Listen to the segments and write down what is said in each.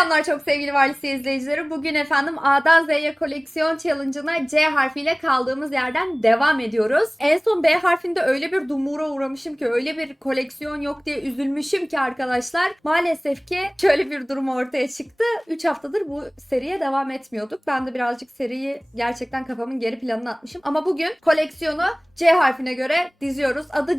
Selamlar çok sevgili Valisi izleyicileri. Bugün efendim A'dan Z'ye koleksiyon challenge'ına C harfiyle kaldığımız yerden devam ediyoruz. En son B harfinde öyle bir dumura uğramışım ki öyle bir koleksiyon yok diye üzülmüşüm ki arkadaşlar. Maalesef ki şöyle bir durum ortaya çıktı. 3 haftadır bu seriye devam etmiyorduk. Ben de birazcık seriyi gerçekten kafamın geri planına atmışım. Ama bugün koleksiyonu C harfine göre diziyoruz. Adı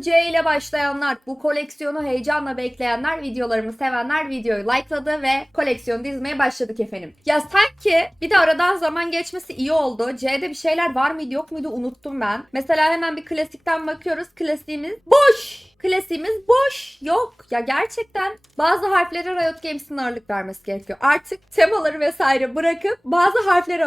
C ile başlayanlar, bu koleksiyonu heyecanla bekleyenler, videolarımı sevenler videoyu likeladı ve koleksiyon dizmeye başladık efendim. Ya sanki bir de aradan zaman geçmesi iyi oldu. C'de bir şeyler var mıydı yok muydu unuttum ben. Mesela hemen bir klasikten bakıyoruz. Klasiğimiz boş. Klasiğimiz boş. Yok. Ya gerçekten bazı harflere Riot Games'in ağırlık vermesi gerekiyor. Artık temaları vesaire bırakıp bazı harflere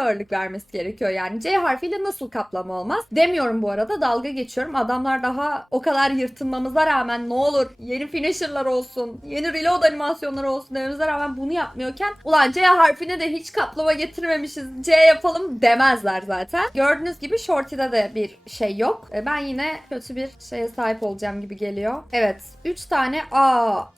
ağırlık vermesi gerekiyor. Yani C harfiyle nasıl kaplama olmaz? Demiyorum bu arada. Dalga geçiyorum. Adamlar daha o kadar yırtınmamıza rağmen ne olur yeni finisher'lar olsun, yeni reload animasyonları olsun dememize rağmen bunu yapmıyorken ulan C harfine de hiç kaplama getirmemişiz. C yapalım demezler zaten. Gördüğünüz gibi Shorty'de de bir şey yok. E, Ben yine kötü bir şeye sahip olacağım gibi geliyor. Evet. 3 tane A,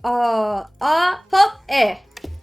A, A, hop, E.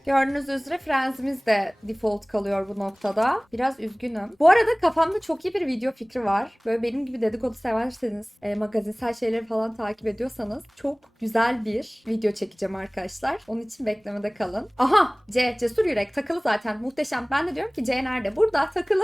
Gördüğünüz üzere frenzimiz de default kalıyor bu noktada. Biraz üzgünüm. Bu arada kafamda çok iyi bir video fikri var. Böyle benim gibi dedikodu severseniz, e, magazinsel şeyleri falan takip ediyorsanız çok güzel bir video çekeceğim arkadaşlar. Onun için beklemede kalın. Aha! C, Cesur Yürek takılı zaten. Muhteşem. Ben de diyorum ki C nerede? Burada takılı.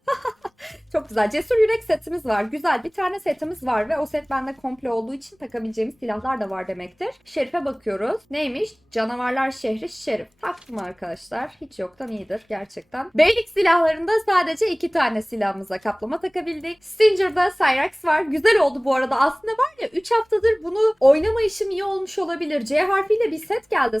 çok güzel. Cesur Yürek setimiz var. Güzel. Bir tane setimiz var ve o set bende komple olduğu için takabileceğimiz silahlar da var demektir. Şerif'e bakıyoruz. Neymiş? Canavarlar şehri Şerif. Taktım arkadaşlar. Hiç yoktan iyidir gerçekten. Beylik silahlarında sadece iki tane silahımıza kaplama takabildik. Stinger'da Cyrax var. Güzel oldu bu arada. Aslında var ya 3 haftadır bunu oynama işim iyi olmuş olabilir. C harfiyle bir set geldi.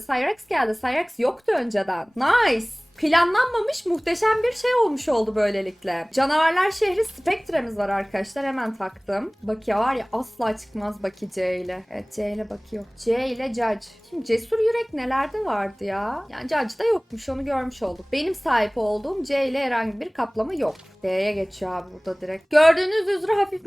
Cyrax geldi. Cyrax yoktu önceden. Nice. Planlanmamış muhteşem bir şey olmuş oldu böylelikle. Canavarlar şehri Spectre'miz var arkadaşlar. Hemen taktım. Baki var ya asla çıkmaz Baki C ile. Evet C ile Baki yok. C ile Judge. Şimdi Cesur Yürek nelerde vardı ya? Yani Judge'da yokmuş onu görmüş olduk. Benim sahip olduğum C ile herhangi bir kaplama yok. D'ye geçiyor abi burada direkt. Gördüğünüz üzere hafif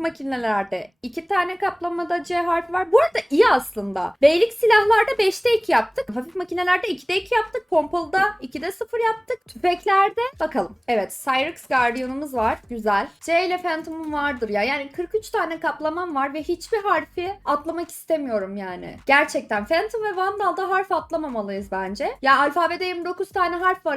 makinelerde iki tane kaplamada C harfi var. Bu arada iyi aslında. Beylik silahlarda 5'te 2 yaptık. Hafif makinelerde 2'de 2 yaptık. Pompalıda 2'de 0 yaptık. Tüfeklerde bakalım. Evet Cyrex Guardian'ımız var. Güzel. C ile Phantom'um vardır ya. Yani 43 tane kaplamam var ve hiçbir harfi atlamak istemiyorum yani. Gerçekten Phantom ve Vandal'da harf atlamamalıyız bence. Ya alfabede 29 tane harf var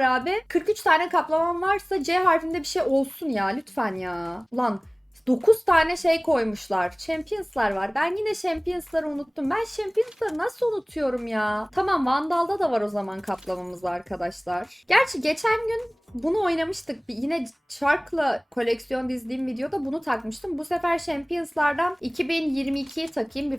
abi. 43 tane kaplamam varsa C harfinde bir şey olsun ya lütfen ya. Ulan 9 tane şey koymuşlar. Champions'lar var. Ben yine Champions'ları unuttum. Ben Champions'ları nasıl unutuyorum ya? Tamam Vandal'da da var o zaman kaplamamız arkadaşlar. Gerçi geçen gün bunu oynamıştık. Yine Shark'la koleksiyon dizdiğim videoda bunu takmıştım. Bu sefer Champions'lardan 2022'yi takayım bir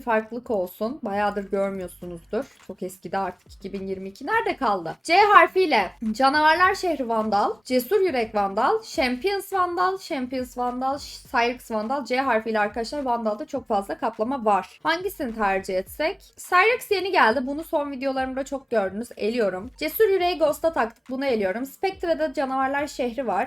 farklılık olsun. Bayağıdır görmüyorsunuzdur. Çok eskidi artık 2022. Nerede kaldı? C harfiyle Canavarlar Şehri Vandal, Cesur Yürek Vandal, Champions Vandal, Champions Vandal, Cyrex Vandal. C harfiyle arkadaşlar Vandal'da çok fazla kaplama var. Hangisini tercih etsek? Cyrex yeni geldi. Bunu son videolarımda çok gördünüz. Eliyorum. Cesur Yüreği Ghost'a taktık. Bunu eliyorum. Spectre'da Canavarlar Şehri var.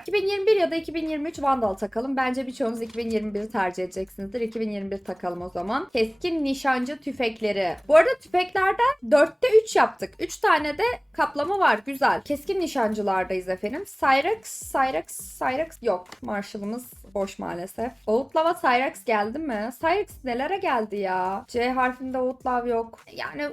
2021 ya da 2023 Vandal takalım. Bence birçoğunuz 2021'i tercih edeceksinizdir. 2021 takalım o zaman. Keskin nişancı tüfekleri. Bu arada tüfeklerden 4'te 3 yaptık. 3 tane de kaplama var. Güzel. Keskin nişancılardayız efendim. Cyrex, Cyrex, Cyrex yok. Marshall'ımız boş maalesef. Outlaw'a Cyrex geldi mi? Cyrex nelere geldi ya? C harfinde Outlaw yok. Yani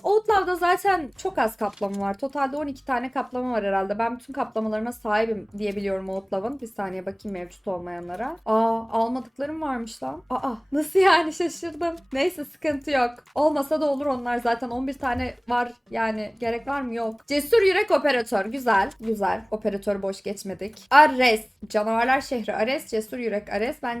Outlaw'da zaten çok az kaplama var. Totalde 12 tane kaplama var herhalde. Ben bütün kaplamalarına sahibim diyebiliyorum Outlaw'ın. Bir saniye bakayım mevcut olmayanlara. Aa almadıklarım varmış lan. Aa nasıl yani şaşırdım. Neyse sıkıntı yok. Olmasa da olur onlar zaten 11 tane var yani gerek var mı yok. Cesur Yürek Operatör güzel güzel. Operatörü boş geçmedik. Ares Canavarlar Şehri Ares Cesur Yürek Ares. Ben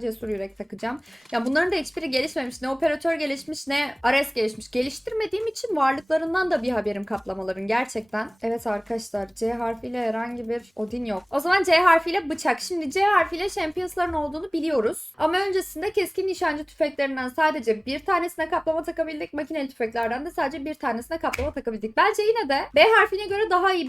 Cesur Yürek takacağım. Ya bunların da hiçbiri gelişmemiş. Ne operatör gelişmiş ne Ares gelişmiş. Geliştirmediğim için varlıklarından da bir haberim kaplamaların gerçekten. Evet arkadaşlar C harfiyle herhangi bir Odin yok. O zaman C harfiyle bıçak. Şimdi C harfiyle Champions'ların olduğunu biliyoruz. Ama öncesinde keskin nişancı tüfeklerinden sadece bir tanesine kaplama takabildik. Makineli tüfeklerden de sadece bir tanesine kaplama takabildik. Bence yine de B harfine göre daha iyi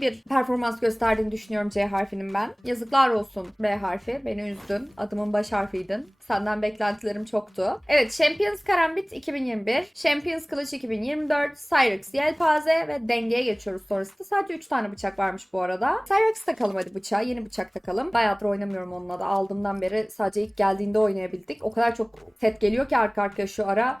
bir performans gösterdiğini düşünüyorum C harfinin ben. Yazıklar olsun B harfi. Beni üzdün. Adımın baş harfiydin. Senden beklentilerim çoktu. Evet Champions Karambit 2021, Champions Kılıç 2024, Cyrex Yelpaze ve dengeye geçiyoruz sonrasında. Sadece 3 tane bıçak varmış bu arada. Cyrex takalım hadi bıçağı. Yeni bıçak takalım. Bayağıdır oynamıyorum onunla da. Aldığımdan beri sadece ilk geldiğinde oynayabildik. O kadar çok set geliyor ki arka arkaya şu ara.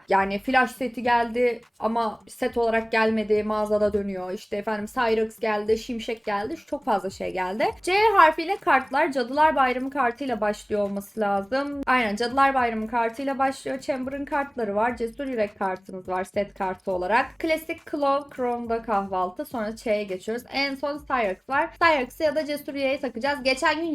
Yani flash seti geldi ama set olarak gelmedi. Mağazada dönüyor. İşte efendim Cyrex geldi, Şimşek geldi. Çok fazla şey geldi. C harfiyle kartlar. Cadılar Bayramı kartıyla başlıyor olması lazım. Aynen Cadılar Bayramı kartıyla başlıyor. Chamber'ın kartları var. Cesur Yürek kartımız var set kartı olarak. Klasik Claw Chrome'da kahvaltı. Sonra Ç'ye geçiyoruz. En son Cyrex var. Cyrex'i ya da Cesur Yüreği takacağız. Geçen gün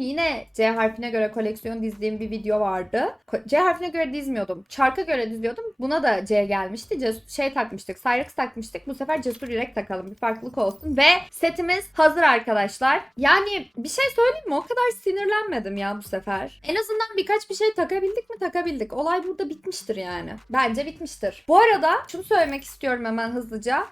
yine C harfine göre koleksiyon dizdiğim bir video vardı. C harfine göre dizmiyordum. Çarka göre diziyordum. Buna da C gelmişti. Ces- şey takmıştık. Cyrex takmıştık. Bu sefer Cesur Yürek takalım. Bir farklılık olsun. Ve setimiz hazır arkadaşlar. Yani bir şey söyleyeyim mi? O kadar sinirlenmedim ya bu sefer. En azından birkaç bir şey takabildik mi takabildik. Olay burada bitmiştir yani. Bence bitmiştir. Bu arada şunu söylemek istiyorum hemen hızlıca.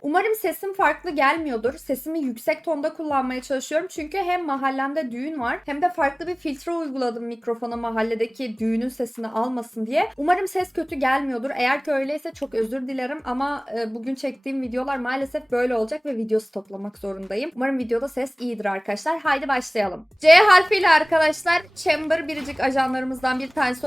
Umarım sesim farklı gelmiyordur. Sesimi yüksek tonda kullanmaya çalışıyorum. Çünkü hem mahallemde düğün var hem de farklı bir filtre uyguladım mikrofona mahalledeki düğünün sesini almasın diye. Umarım ses kötü gelmiyordur. Eğer ki öyleyse çok özür dilerim ama e, bugün çektiğim videolar maalesef böyle olacak ve video stoplamak zorundayım. Umarım videoda ses iyidir arkadaşlar. Haydi başlayalım. C harfiyle arkadaşlar Chamber biricik ajanlarımızdan bir tanesi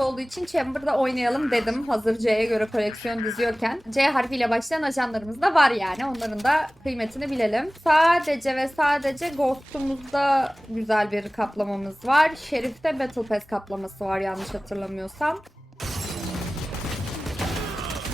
olduğu için Chamber'da oynayalım dedim. Hazır C'ye göre koleksiyon diziyorken. C harfiyle başlayan ajanlarımız da var yani. Onların da kıymetini bilelim. Sadece ve sadece Ghost'umuzda güzel bir kaplamamız var. Şerif'te Battle Pass kaplaması var yanlış hatırlamıyorsam.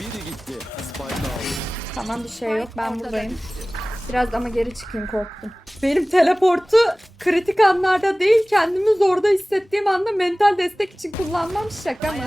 Biri gitti. Tamam bir şey yok ben buradayım. Biraz ama geri çıkayım korktum. Benim teleportu kritik anlarda değil kendimi zorda hissettiğim anda mental destek için kullanmam şaka mı?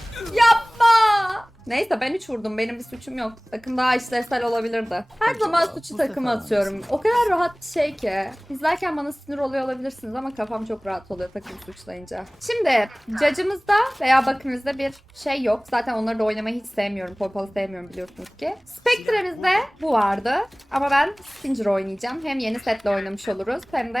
Yapma! Neyse ben 3 vurdum. Benim bir suçum yok. Takım daha işlevsel olabilirdi. Her zaman suçu takıma atıyorum. O kadar rahat bir şey ki. İzlerken bana sinir oluyor olabilirsiniz ama kafam çok rahat oluyor takım suçlayınca. Şimdi cacımızda veya bakımızda bir şey yok. Zaten onları da oynamayı hiç sevmiyorum. Pompalı sevmiyorum biliyorsunuz ki. Spectre'mizde bu vardı. Ama ben Stinger oynayacağım. Hem yeni setle oynamış oluruz hem de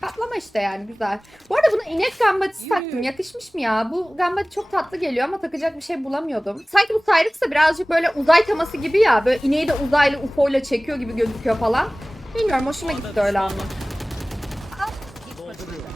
kaplama işte yani güzel. Bu arada buna inek gambatı taktım. Yakışmış mı ya? Bu gambat çok tatlı geliyor ama takacak bir şey bulamıyordum. Sanki bu De birazcık böyle uzay teması gibi ya. Böyle ineği de uzaylı UFO ile çekiyor gibi gözüküyor falan. Bilmiyorum hoşuma gitti öyle ama.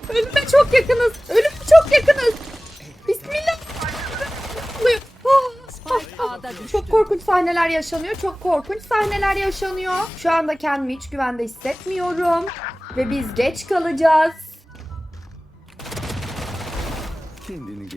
Ölüme çok yakınız. Ölüme çok yakınız. Bismillah. Ah, ah, ah. Çok korkunç sahneler yaşanıyor. Çok korkunç sahneler yaşanıyor. Şu anda kendimi hiç güvende hissetmiyorum. Ve biz geç kalacağız. Kendini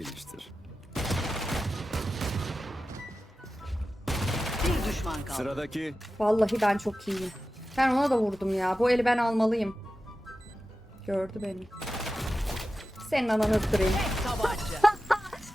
düşman kaldı. Sıradaki Vallahi ben çok iyiyim. Ben ona da vurdum ya. Bu eli ben almalıyım. Gördü beni. Senin ananı. Tabanca.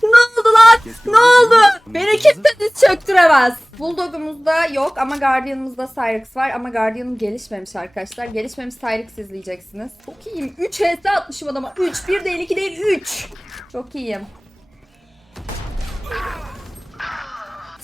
Ne oldu lan? Ne oldu? Beni kimse çöktüremez. Bulldog'umuzda yok ama Guardian'ımızda Cyrex var ama Guardian'ım gelişmemiş arkadaşlar. Gelişmemiş Cyrex izleyeceksiniz. Çok iyiyim. 3 HS atmışım adama. 3. 1 değil 2 değil 3. Çok iyiyim.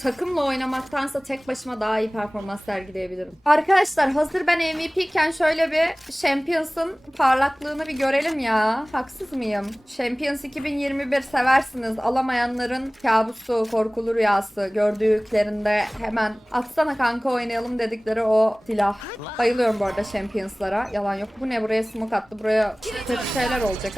Takımla oynamaktansa tek başıma daha iyi performans sergileyebilirim. Arkadaşlar hazır ben MVP iken şöyle bir Champions'ın parlaklığını bir görelim ya. Haksız mıyım? Champions 2021 seversiniz. Alamayanların kabusu, korkulu rüyası gördüklerinde hemen atsana kanka oynayalım dedikleri o silah. Bayılıyorum bu arada Champions'lara. Yalan yok. Bu ne? Buraya smoke attı. Buraya kötü şeyler olacak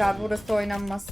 abi. Burası oynanmaz.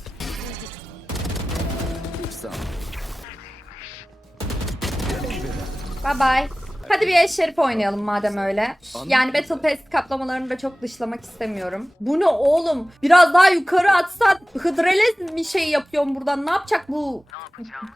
Bye bye. Hadi bir El Şerif oynayalım madem öyle. Yani Battle Pass kaplamalarını da çok dışlamak istemiyorum. Bu ne oğlum? Biraz daha yukarı atsan Hıdrellez bir şey yapıyorum buradan. Ne yapacak bu?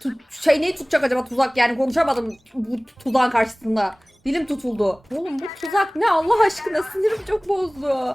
Tu- şey neyi tutacak acaba tuzak? Yani konuşamadım bu tuzağın karşısında. Dilim tutuldu. Oğlum bu tuzak ne Allah aşkına sinirim çok bozdu.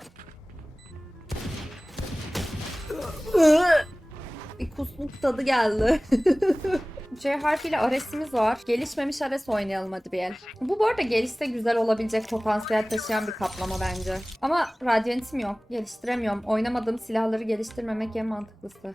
Bir kusmuk tadı geldi. C harfiyle Ares'imiz var. Gelişmemiş Ares oynayalım hadi bir el. Bu bu arada gelişse güzel olabilecek potansiyel taşıyan bir kaplama bence. Ama Radiant'im yok. Geliştiremiyorum. Oynamadığım silahları geliştirmemek en mantıklısı.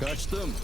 Kaçtım.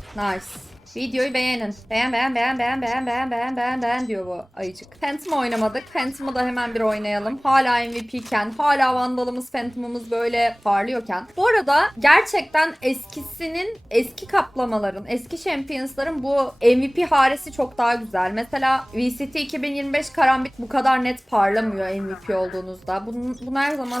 Nice. Videoyu beğenin. Beğen beğen beğen beğen beğen beğen beğen beğen beğen diyor bu ayıcık. Phantom oynamadık. Phantom'ı da hemen bir oynayalım. Hala MVP iken, hala Vandal'ımız, Phantom'ımız böyle parlıyorken. Bu arada gerçekten eskisinin, eski kaplamaların, eski Champions'ların bu MVP haresi çok daha güzel. Mesela VCT 2025 Karambit bu kadar net parlamıyor MVP olduğunuzda. Bunu, bunu her zaman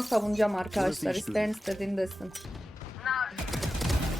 savunacağım arkadaşlar. İsteyen istediğini desin.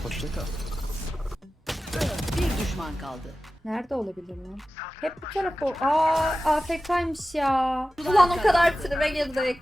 Hoşça kal. Bir düşman kaldı. Nerede olabilir lan? Hep bu tarafa... Aa AFK'ymış ya. Ulan o kadar tribe girdik.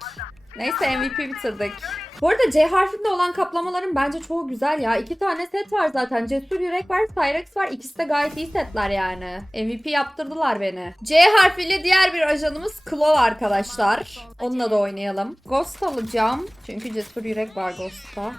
Neyse MVP bitirdik. Bu arada C harfinde olan kaplamaların bence çoğu güzel ya. İki tane set var zaten. Cesur Yürek var, Cyrex var. İkisi de gayet iyi setler yani. MVP yaptırdılar beni. C harfiyle diğer bir ajanımız Claw arkadaşlar. Onunla da oynayalım. Ghost alacağım. Çünkü Cesur Yürek var Ghost'ta.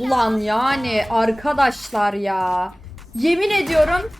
Ulan yani arkadaşlar ya. Yemin ediyorum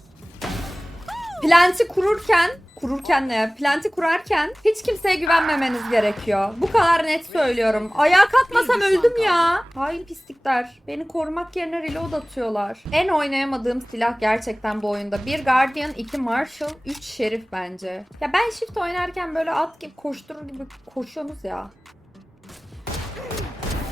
planti kururken kururken ne? Planti kurarken hiç kimseye güvenmemeniz gerekiyor. Bu kadar net söylüyorum. Ayağa kalkmasam öldüm ya. Hain pislikler. Beni korumak yerine reload atıyorlar. En oynayamadığım silah gerçekten bu oyunda. Bir Guardian, iki Marshall, üç Şerif bence. Ya ben shift oynarken böyle at gibi koşturur gibi koşuyorsunuz ya.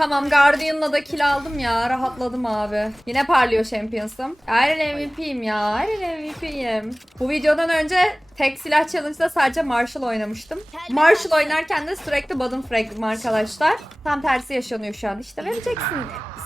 Tamam Guardian'la da kill aldım ya. Rahatladım abi. Yine parlıyor Champions'ım. El MVP'yim ya. El MVP'yim. Bu videodan önce tek silah challenge'da sadece Marshall oynamıştım. Marshall oynarken de sürekli bottom frag'im arkadaşlar. Tam tersi yaşanıyor şu an. İşte vereceksin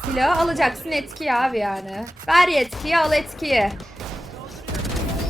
silahı alacaksın etkiyi abi yani. Ver yetkiyi al etkiyi.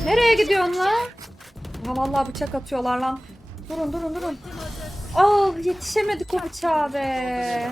Nereye gidiyorsun lan? Ha vallahi bıçak atıyorlar lan. Durun durun durun. Oh yetişemedik o bıçağa be.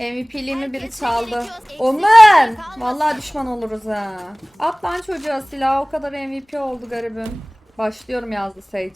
MVP'liğimi biri çaldı. Omen! Vallahi düşman oluruz ha. At lan çocuğa silah o kadar MVP oldu garibim. Başlıyorum yazdı Sage.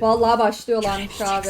Vallahi başlıyorlarmış abi.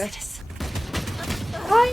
Ay!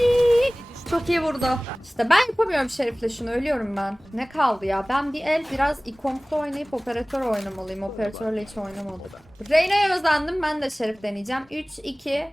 Çok iyi vurdu. İşte ben yapamıyorum Şerif'le şunu ölüyorum ben. Ne kaldı ya? Ben bir el biraz ikompta oynayıp operatör oynamalıyım. Operatörle hiç oynamadım. Reyna'ya özendim. Ben de Şerif deneyeceğim. 3, 2...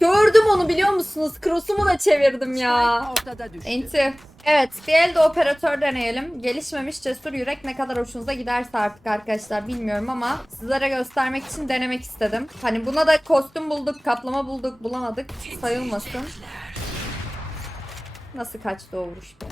Gördüm onu biliyor musunuz? Cross'umu da çevirdim ya. Enti. Evet bir elde operatör deneyelim. Gelişmemiş cesur yürek ne kadar hoşunuza giderse artık arkadaşlar bilmiyorum ama sizlere göstermek için denemek istedim. Hani buna da kostüm bulduk, kaplama bulduk, bulamadık. Sayılmasın. Nasıl kaçtı o vuruş be?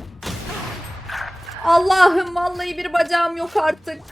Allah'ım vallahi bir bacağım yok artık.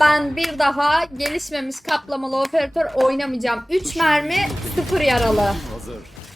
Ben bir daha gelişmemiş kaplamalı operatör oynamayacağım. 3 mermi 0 yaralı.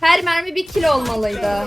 Her mermi 1 kilo olmalıydı.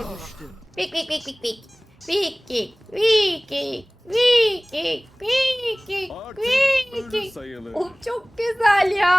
Bik bik bik bik bik. Bik bik bik bik bik. Oğlum çok güzel ya.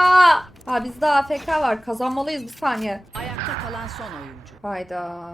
Ha bizde AFK var. Kazanmalıyız bir saniye. Ayakta kalan son oyuncu. Hayda.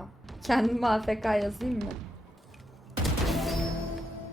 Kendime AFK yazayım mı?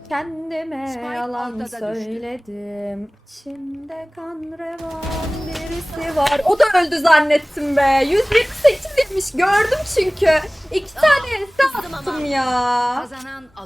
Kendime Spike yalan söyledim. İçimde kan revan birisi var. O da öldü zannettim be. 128 demiş. Gördüm çünkü. İki tane ense attım ya.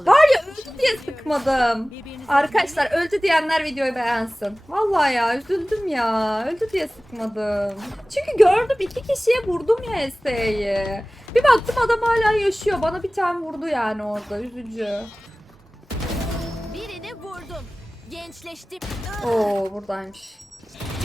Var ya öldü diye sıkmadım. Arkadaşlar öldü diyenler videoyu beğensin. Vallahi ya üzüldüm ya. Öldü diye sıkmadım. Çünkü gördüm iki kişiye vurdum ya Esse'yi. Bir baktım adam hala yaşıyor. Bana bir tane vurdu yani orada. Üzücü. Gençleştim. Oo buradaymış.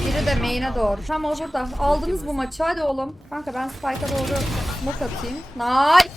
Biri de main'e doğru. Tam o burada. Aldınız bu maçı hadi oğlum. Kanka ben Spike'a doğru smoke atayım. Nice.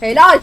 Helal.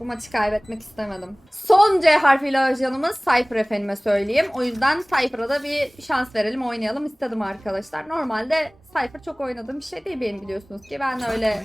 Bu maçı kaybetmek istemedim. Son C harfiyle ajanımız Cypher efendime söyleyeyim. O yüzden Cypher'a da bir şans verelim oynayalım istedim arkadaşlar. Normalde Cypher çok oynadığım bir şey değil benim biliyorsunuz ki. Ben öyle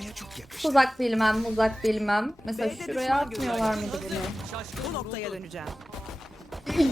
uzak bilmem uzak bilmem. Mesela şuraya atmıyorlar mıydı bunu? Bu noktaya döneceğim.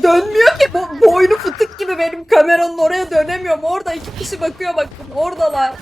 Dönmüyor ki. Bo- boynu fıtık gibi benim kameranın oraya dönemiyorum. Orada iki kişi bakıyor bakın. Oradalar.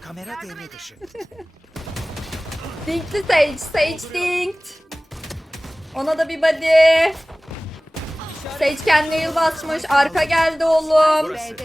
Kamera devre dışı. Dinkli Sage. Sage dinkt. Ona da bir body. Sage kendine yıl basmış. Arka geldi oğlum. Düştü.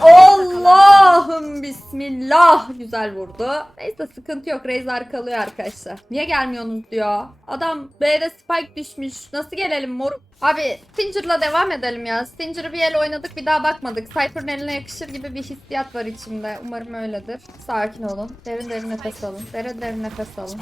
Allah'ım bismillah. Güzel vurdu. Neyse sıkıntı yok. Reis arkalıyor arkadaşlar. Niye gelmiyorsunuz diyor. Adam B'de spike düşmüş. Nasıl gelelim moruk? Abi Stinger'la devam edelim ya. Stinger'ı bir el oynadık bir daha bakmadık. Cypher'ın eline yakışır gibi bir hissiyat var içimde. Umarım öyledir. Sakin olun. Derin derin nefes alın. Derin derin nefes alın.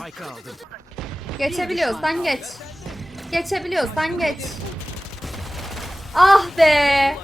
Geçebiliyorsan geç. Geçebiliyorsan geç. Ah be.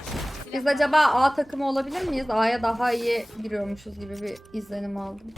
Biz acaba A takımı olabilir miyiz? A'ya daha iyi giriyormuşuz gibi bir izlenim aldım.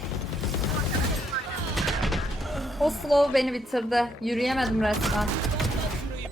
O slow beni bitirdi. Yürüyemedim resmen.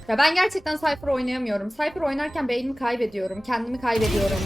Ya ben gerçekten Cypher oynayamıyorum. Cypher oynarken beynimi kaybediyorum. Kendimi kaybediyorum.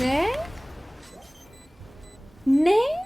Ne? Ne?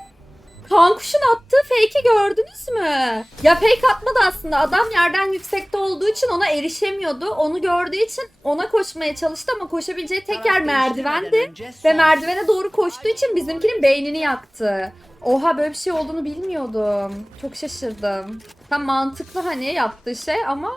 Kankuş'un attığı fake'i gördünüz mü? Ya fake atmadı aslında. Adam yerden yüksekte olduğu için ona erişemiyordu. Onu gördüğü için ona koşmaya çalıştı ama koşabileceği tek yer merdivendi. Ve merdivene doğru koştuğu için bizimkinin beynini yaktı. Oha böyle bir şey olduğunu bilmiyordum. Çok şaşırdım. Tam mantıklı hani yaptığı şey ama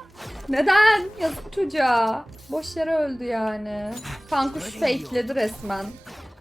neden? Yazık çocuğa. Boş yere öldü yani. Kankuş fakeledi resmen.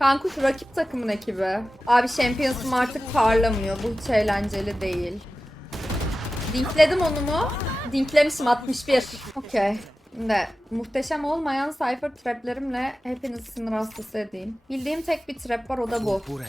Kankuş rakip takımın ekibi. Abi Champions'ım artık parlamıyor. Bu hiç eğlenceli değil. Dinkledim onu mu? Dinklemişim 61. Okey. Şimdi muhteşem olmayan cypher traplerimle hepinizi sinir hastası edeyim. Bildiğim tek bir trap var o da bu. Buraya.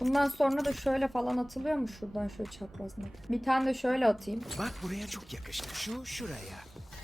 Bundan sonra da şöyle falan atılıyor mu şuradan şöyle çaprazına? Bir tane de şöyle atayım. Bak buraya çok yakıştı. Şu şuraya.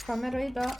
Kamerayı da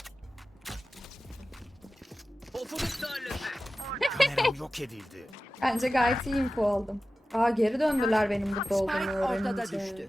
Kameram yok edildi. bence gayet iyi info aldım. Aa geri döndüler benim burada olduğumu Spike ortada öğrenince. düştü.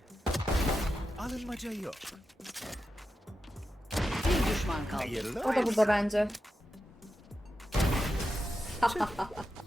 Alınmaca yok. Bir düşman kaldı. Hayırlı O da burada bence.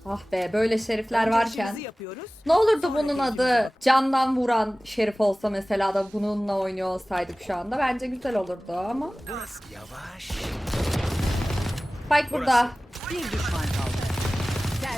ah be böyle şerifler varken. yapıyoruz. Ne olurdu bunun adı candan vuran şerif olsa mesela da bununla oynuyor olsaydık şu anda. Bence güzel olurdu ama. Biraz yavaş. Spike burada. Bir düşman kaldı.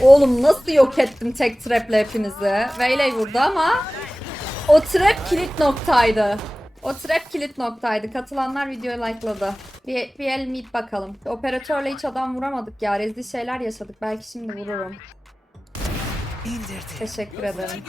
Oğlum nasıl yok ettin tek trap'le hepinizi? Veyley vurdu ama o trap kilit noktaydı. O trap kilit noktaydı. Katılanlar videoyu likeladı. Bir, bir el mid bakalım. Operatörle hiç adam vuramadık ya. Rezil şeyler yaşadık. Belki şimdi vururum. İndirdi. Teşekkür ederim.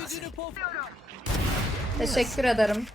Teşekkür ederim.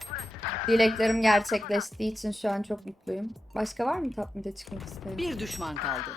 Dileklerim gerçekleştiği için şu an çok mutluyum. Başka var mı top mid'e çıkmak isteyen? Bir düşman kaldı.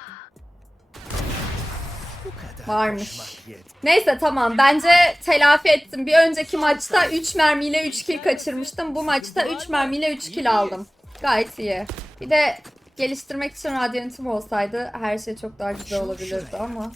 Varmış. Neyse tamam bence telafi ettim. Bir önceki maçta 3 mermiyle 3 kill kaçırmıştım. Bu maçta 3 mermiyle 3 kill aldım. Gayet iyi. Bir de geliştirmek için radyantim olsaydı her şey çok daha güzel olabilirdi ama.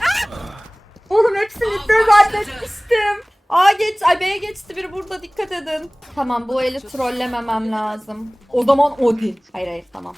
Ah! Oğlum hepsini de zannetmiştim. A geç, ay B'ye geçti biri burada dikkat edin. Tamam bu eli trollememem lazım. O zaman Odin. Hayır hayır tamam.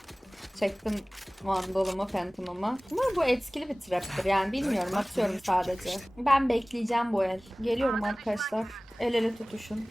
Çektim Vandal'ımı, Phantom'ımı. Umarım bu etkili bir traptir yani bilmiyorum atıyorum sadece. Ben bekleyeceğim bu el. Geliyorum arkadaşlar. El ele tutuşun.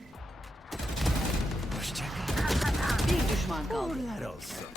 Bir düşman kaldı. Uğurlar olsun.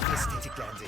Kafes tetiklendi.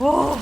Oh!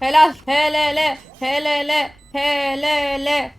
Helal. Helele. Helele. Helele.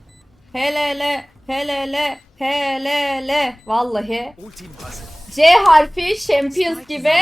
Helele. Helele. Helele. Vallahi. Ultim hazır. C harfi Champions gibi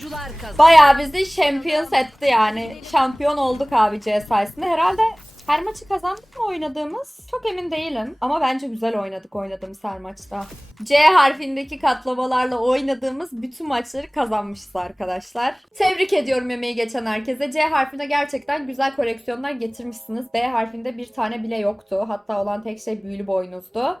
bayağı bizi Champions etti yani. Şampiyon olduk abi C sayesinde. Herhalde her maçı kazandık mı oynadığımız? Çok emin değilim. Ama bence güzel oynadık oynadığımız her maçta. C harfindeki katlamalarla oynadığımız bütün maçları kazanmışız arkadaşlar. Tebrik ediyorum emeği geçen herkese. C harfinde gerçekten güzel koleksiyonlar getirmişsiniz. B harfinde bir tane bile yoktu. Hatta olan tek şey büyülü boynuzdu.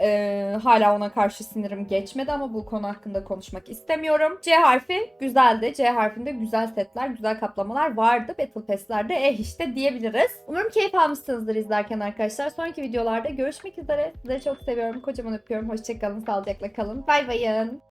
Ee, hala ona karşı sinirim geçmedi ama bu konu hakkında konuşmak istemiyorum. C harfi güzeldi. C harfinde güzel setler, güzel kaplamalar vardı. Battle Pass'lerde eh işte diyebiliriz. Umarım keyif almışsınızdır izlerken arkadaşlar. Sonraki videolarda görüşmek üzere. Sizleri çok seviyorum. Kocaman öpüyorum. Hoşçakalın. Sağlıcakla kalın. Bay bayın.